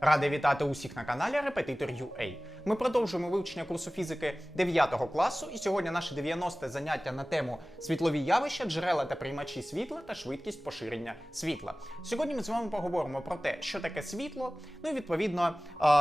Радий вітати усіх на каналі Репетитор UA. Ми продовжуємо вивчення курсу фізики 9 класу, і сьогодні наше 90-те заняття на тему світлові явища, джерела та приймачі світла та швидкість поширення світла. Сьогодні ми з вами поговоримо про те, що таке світло, ну і відповідно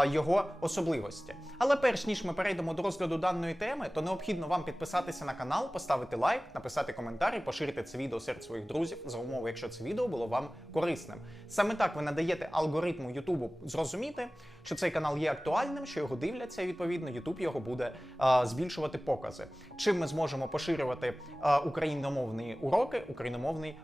його особливості. Але перш ніж ми перейдемо до розгляду даної теми, то необхідно вам підписатися на канал, поставити лайк, написати коментар і поширити це відео серед своїх друзів за умови, якщо це відео було вам корисним. Саме так ви надаєте алгоритму Ютубу зрозуміти, що цей канал є актуальним, що його дивляться, і відповідно Ютуб його буде а, збільшувати покази. Чим ми зможемо поширювати а, україномовні уроки, україномовний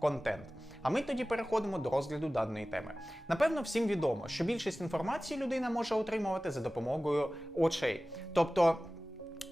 контент. А ми тоді переходимо до розгляду даної теми. Напевно, всім відомо, що більшість інформації людина може отримувати за допомогою очей. Тобто.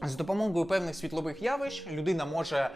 З допомогою певних світлових явищ людина може е,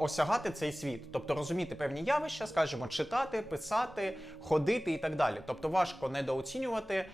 осягати цей світ, тобто розуміти певні явища, скажімо, читати, писати, ходити і так далі. Тобто важко недооцінювати е,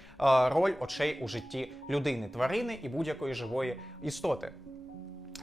роль очей у житті людини, тварини і будь-якої живої істоти.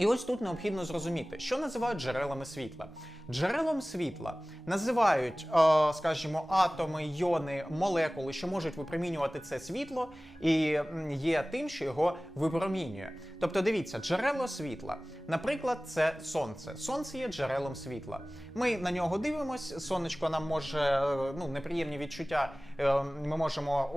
І ось тут необхідно зрозуміти, що називають джерелами світла. Джерелом світла називають, е, скажімо, атоми, йони, молекули, що можуть випромінювати це світло, і є тим, що його випромінює. Тобто, дивіться, джерело світла. Наприклад, це сонце. Сонце є джерелом світла. Ми на нього дивимося. Сонечко нам може е, ну, неприємні відчуття. е, Ми можемо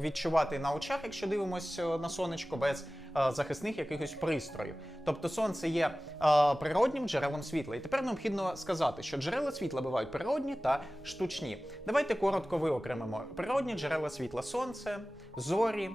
відчувати на очах, якщо дивимося на сонечко без захисних якихось пристроїв. Тобто сонце є е, природнім джерелом світла. І тепер необхідно сказати, що джерела світла бувають природні та штучні. Давайте коротко виокремимо природні джерела світла сонце, зорі.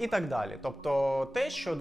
І так далі. Тобто те, що,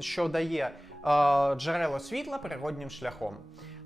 що дає е, джерело світла природнім шляхом.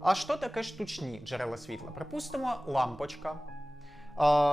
А що таке штучні джерела світла? Припустимо, лампочка, е,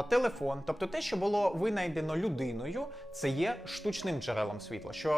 телефон, тобто те, що було винайдено людиною, це є штучним джерелом світла, що,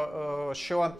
е, що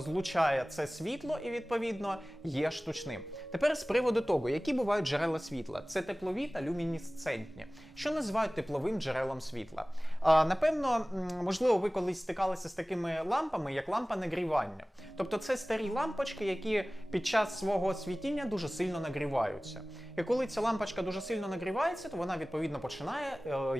злучає це світло і відповідно є штучним. Тепер з приводу того, які бувають джерела світла, це теплові та люмінесцентні. Що називають тепловим джерелом світла? А, напевно, можливо, ви колись стикалися з такими лампами, як лампа нагрівання. Тобто це старі лампочки, які під час свого світіння дуже сильно нагріваються. І коли ця лампочка дуже сильно нагрівається, то вона відповідно починає е,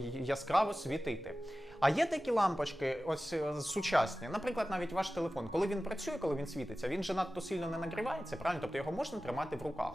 яскраво світити. А є такі лампочки, ось е, сучасні, наприклад, навіть ваш телефон, коли він працює, коли він світиться, він же надто сильно не нагрівається, правильно? Тобто його можна тримати в руках.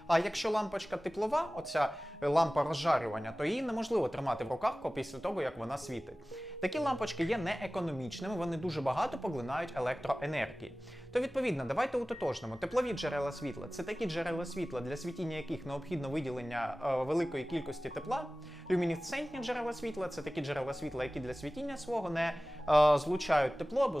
А якщо лампочка теплова, оця е, лампа розжарювання, то її неможливо тримати в руках після того, як вона світить. Такі лампочки є неекономічними, вони дуже багато поглинають електроенергії. То відповідно, давайте утотожнимо. Теплові джерела світла це такі джерела світла, для світіння яких необхідно виділення е, великої кількості тепла. Люмінесцентні джерела світла це такі джерела світла, які для світіння свого не е, злучають тепло або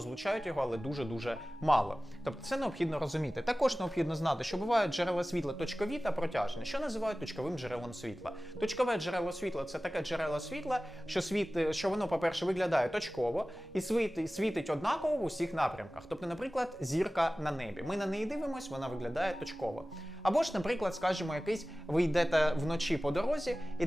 злучають його, але дуже дуже мало. Тобто це необхідно розуміти. Також необхідно знати, що бувають джерела світла точкові та протяжні, що називають точковим джерелом світла. Точкове джерело світла це таке джерело світла, що світ, що воно, по-перше, виглядає точково і світить, світить однаково в усіх напрямках. Тобто, наприклад, зірка на небі. Ми на неї дивимося, вона виглядає точково. Або ж, наприклад, скажімо, якийсь ви йдете вночі по дорозі і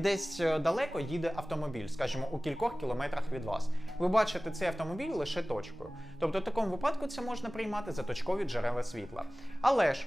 десь е, далеко їде автомобіль, скажімо, у кількох кілометрах від вас. Ви бачите цей автомобіль лише точкою. Тобто, в такому випадку це можна приймати за точкові джерела світла. Але ж.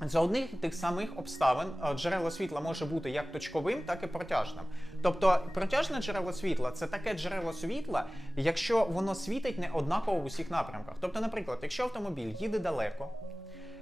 За одних тих самих обставин е, джерело світла може бути як точковим, так і протяжним. Тобто протяжне джерело світла це таке джерело світла, якщо воно світить не однаково в усіх напрямках. Тобто, наприклад, якщо автомобіль їде далеко,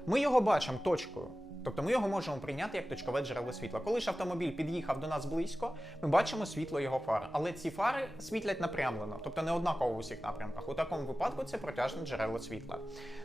ми його бачимо точкою. Тобто ми його можемо прийняти як точкове джерело світла. Коли ж автомобіль під'їхав до нас близько, ми бачимо світло його фар. Але ці фари світлять напрямлено, тобто не однаково в усіх напрямках. У такому випадку це протяжне джерело світла.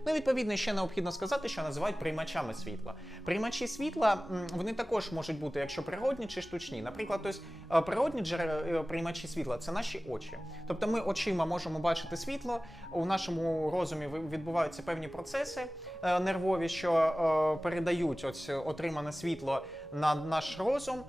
Ну, відповідно, ще необхідно сказати, що називають приймачами світла. Приймачі світла вони також можуть бути, якщо природні чи штучні. Наприклад, е, природні джерела приймачі світла це наші очі. Тобто ми очима можемо бачити світло. У нашому розумі відбуваються певні процеси е, нервові, що е, передають ось отримане світло на наш розум,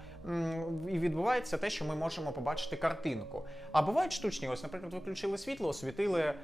і відбувається те, що ми можемо побачити картинку. А бувають штучні, ось, наприклад, виключили світло, освітили е,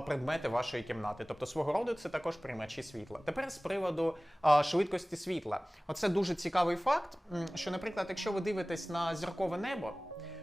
предмети вашої кімнати. Тобто свого роду це також приймачі світла. Тепер з приводу е, швидкості світла. Оце дуже цікавий факт, що, наприклад, якщо ви дивитесь на зіркове небо.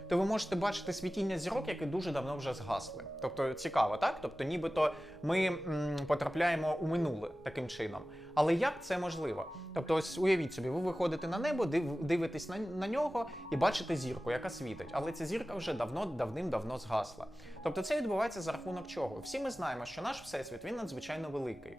То ви можете бачити світіння зірок, які дуже давно вже згасли. Тобто цікаво, так? Тобто, нібито ми м, потрапляємо у минуле таким чином. Але як це можливо? Тобто, ось уявіть собі, ви виходите на небо, див, дивитесь на, на нього і бачите зірку, яка світить. Але ця зірка вже давно давним-давно згасла. Тобто, це відбувається за рахунок чого? Всі ми знаємо, що наш всесвіт він надзвичайно великий.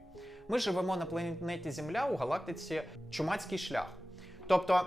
Ми живемо на планеті Земля у галактиці Чумацький шлях. Тобто.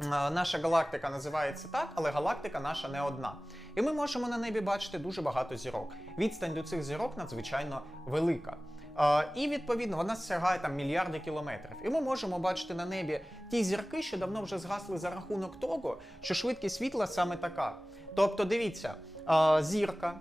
Е, Наша галактика називається так, але галактика наша не одна. І ми можемо на небі бачити дуже багато зірок. Відстань до цих зірок надзвичайно велика. Е, І відповідно вона сягає там мільярди кілометрів. І ми можемо бачити на небі ті зірки, що давно вже згасли за рахунок того, що швидкість світла саме така. Тобто, дивіться, е, зірка,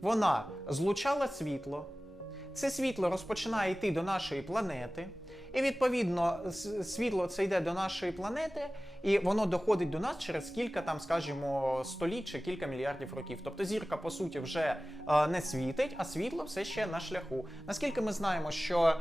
вона злучала світло. Це світло розпочинає йти до нашої планети, і відповідно світло це йде до нашої планети, і воно доходить до нас через кілька там, скажімо, століть чи кілька мільярдів років. Тобто зірка, по суті, вже е, не світить, а світло все ще на шляху. Наскільки ми знаємо, що е,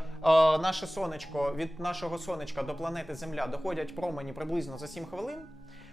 наше сонечко від нашого сонечка до планети Земля доходять промені приблизно за 7 хвилин.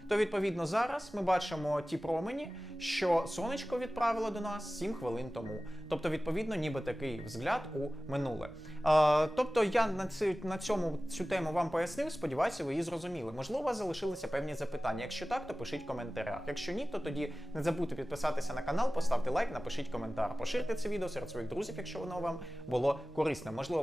То відповідно зараз ми бачимо ті промені, що сонечко відправило до нас 7 хвилин тому. Тобто, відповідно, ніби такий взгляд у минуле. Е, тобто, я на цю на цьому цю тему вам пояснив. Сподіваюся, ви її зрозуміли. Можливо, залишилися певні запитання. Якщо так, то пишіть в коментарях. Якщо ні, то тоді не забудьте підписатися на канал, поставте лайк, напишіть коментар. Поширте це відео серед своїх друзів, якщо воно вам було корисним. Можливо,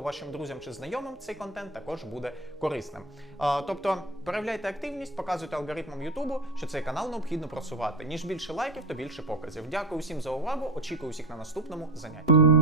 вашим друзям чи знайомим цей контент також буде корисним. Е, тобто, проявляйте активність, показуйте алгоритмам Ютубу, що цей канал необхідно просувати. Ніж більше лайків, то більше показів. Дякую всім за увагу. Очікую всіх на наступному занятті.